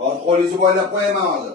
Az kolunuzu boylab qo'yaman hozir.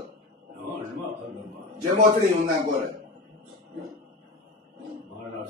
Ha, nima qildim? Jim o'tiring undan ko'ra. Mana.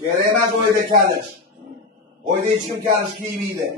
Kerak emas o'yda kalish. O'yda hech kim kalish kiymaydi.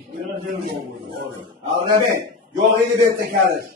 Ikkala jim bo'ldi. Ag'nabek, yo'q edi bu yerda kalish.